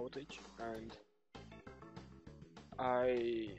outage and I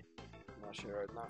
not sure right now.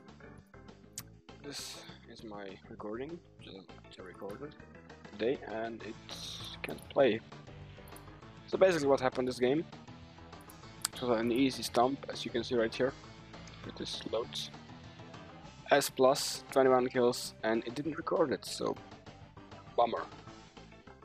This is my recording, just I recorded today and it can't play. So basically what happened in this game it was an easy stomp as you can see right here with this loads. S plus 21 kills and it didn't record it so bummer.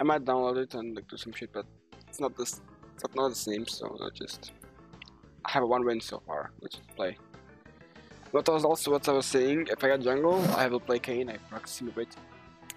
I might download it and like, do some shit but it's not this it's not the same so I just I have one win so far. Let's just play. Was also what I was saying, if I get jungle, I will play Kayn, I practice him a bit.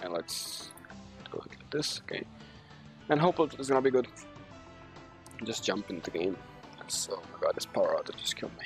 And let's go like this, okay. And hope it's gonna be good. Just jump into the game. So, oh my god, this power out just killed me.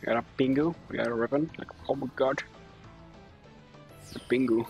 We got a Pingu, we got a Riven, like, oh my god. The Pingu.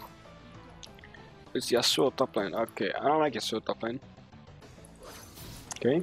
It's Yasuo top lane, okay, I don't like Yasuo top lane. Okay.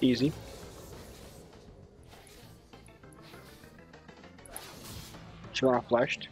Easy. She wanna flashed.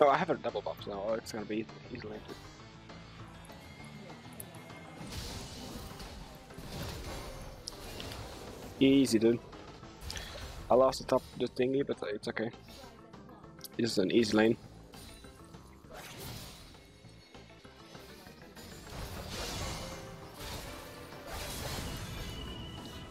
Oh, I have a double buff now. Oh, it's gonna be easily. Easy, dude. I lost the top of the thingy, but it's okay. This is an easy lane.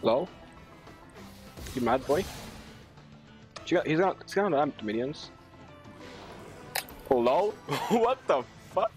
Hello? You mad boy? Got, he's got, he's got minions. Oh, Hello? what the fuck?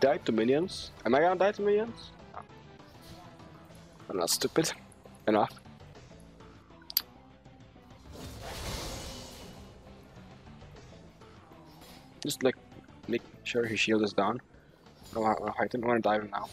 Died to minions? Am I gonna die to minions? I'm not stupid. Enough. Just like make sure his shield is down. I, I didn't want to dive now.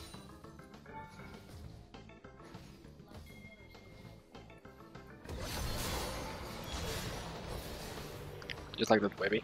Just like that, baby.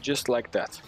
Just like that.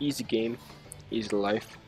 Easy game, easy life.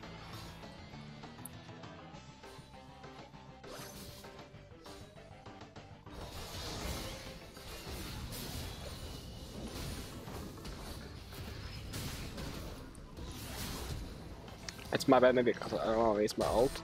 It's my bad maybe because I don't want to waste my ult.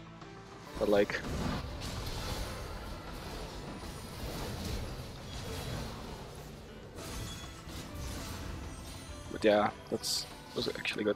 But like... But yeah, that's was actually good.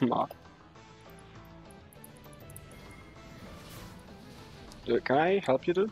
Come on. Dude, can I help you dude?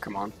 Come on.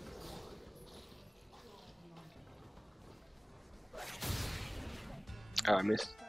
Oh, I missed.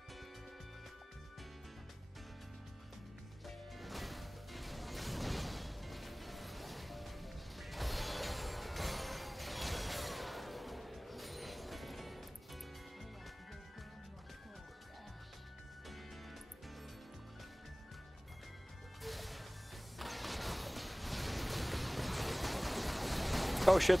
Oh shit.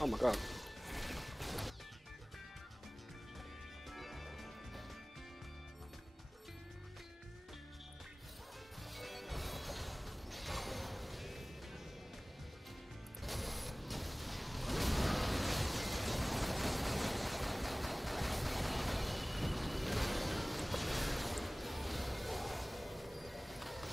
Oh my god.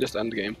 Just end the game.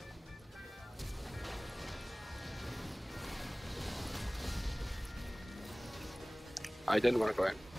I didn't want to go in.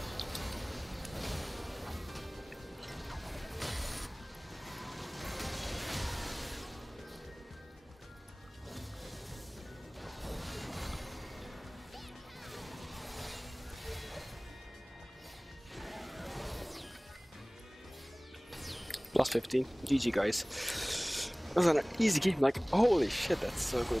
Plus 15. GG, guys. That was an easy game. Like, holy shit, that's so good.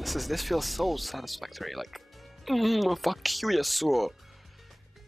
This is this feels so satisfactory. Like, mm, fuck you, Yasuo.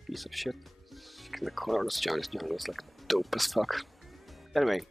Piece of shit. In the corner of this jungle is like dope as fuck. Anyway,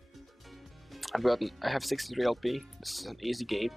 I've gotten. I have 63 LP. This is an easy game.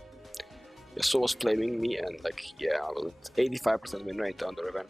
Yasuo was flaming me, and like, yeah, I was at 85% win rate on the Riven.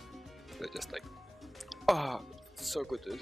They're just like, ah, oh, so good, dude.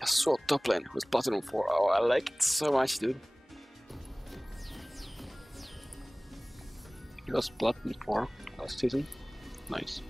Yasuo top lane with Platinum 4. Oh, I like it so much, dude. He was Platinum 4 last season. Nice.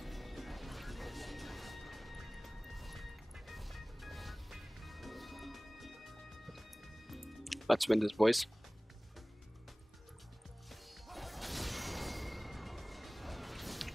Let's win this, boys.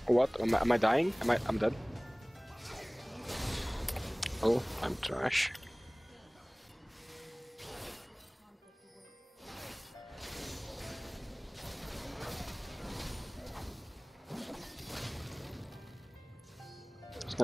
What? Am I, am I dying? Am I? I'm dead. Oh, I'm trash.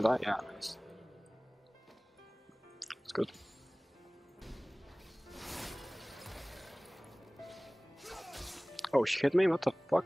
Gonna die? Yeah, nice. It's good. Oh, she hit me? What the fuck?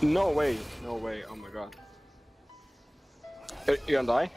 No way, no way, oh my god. You gonna die?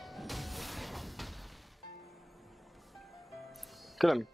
Kill him.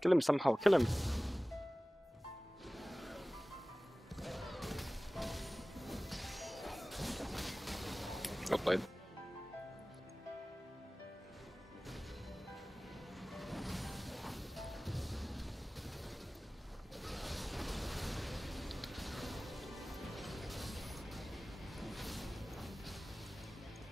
Kill him somehow, kill him.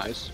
Nice.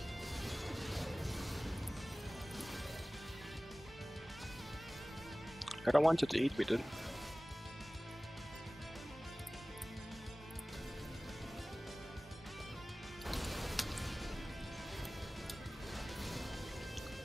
I don't want you to eat me, dude.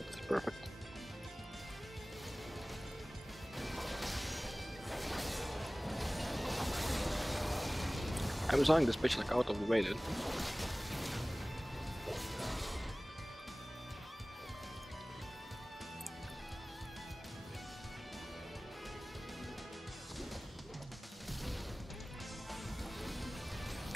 That's perfect. I was on this bitch like out of the way, dude.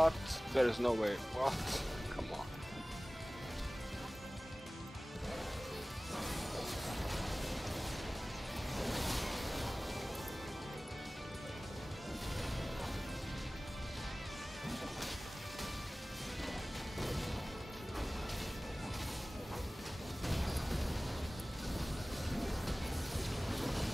But there is no way. What? Come on.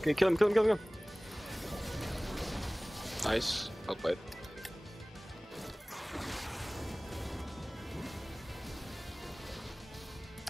Okay, kill him, kill him, kill him, kill him. Nice, well played.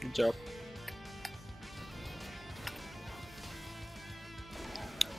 Good job.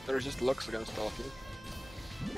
There's just Lux against all of you.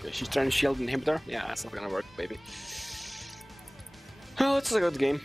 Okay, she's trying to shield inhibitor. Yeah, that's not gonna work, baby. Well, it's a good game.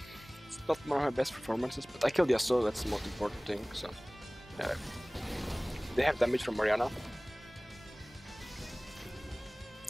It's not one of my best performances, but I killed Yasuo, that's the most important thing, so... Yeah. They have damage from Mariana.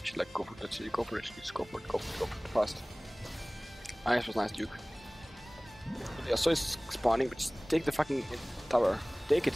Should like go for it, go for it, just go for it, go for it, go for it, fast. Nice was nice, Duke. Yeah, so it's spawning, but just take the fucking tower. Take it.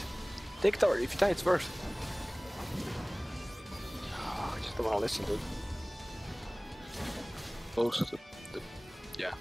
Take tower, if you die it's worse. I ah, just don't wanna listen, dude. Close to the... yeah.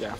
Yeah.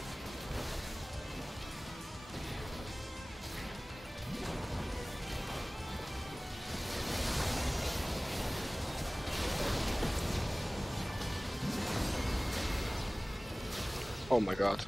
Oh my god.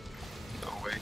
No way.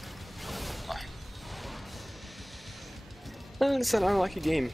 And it's an unlucky game.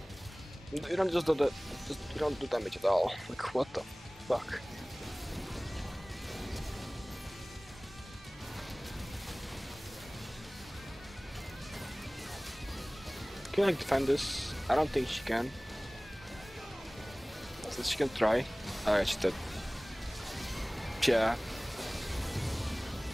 You don't just do the just you don't do damage at all. Like what the fuck? Can I defend this? I don't think she can. So she can try. Oh yeah, she did. Yeah.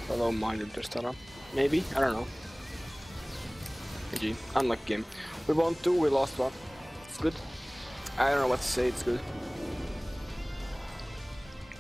Hello, mind Interstellar. Maybe? I don't know. GG. Unlucky game. We won two, we lost one. It's good. I don't know what to say, it's good.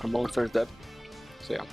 Our monster is dead. So yeah.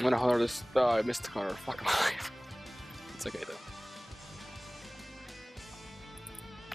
I'm gonna honor this. Oh, I missed the corner. Fuck my life. It's okay though.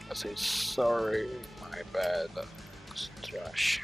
I say sorry, my bad. It's trash.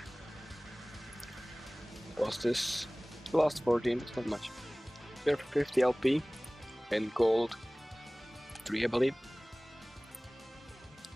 Was this? Last 14, it's not much. We're 50 LP and gold 3, I believe.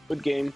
Good game.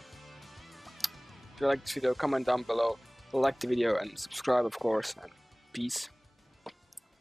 If you like this video, comment down below, like the video, and subscribe, of course. And peace.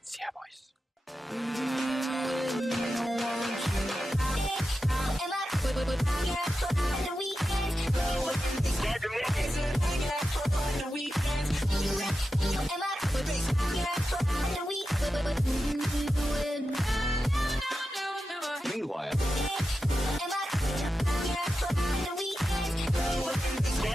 See ya, boys.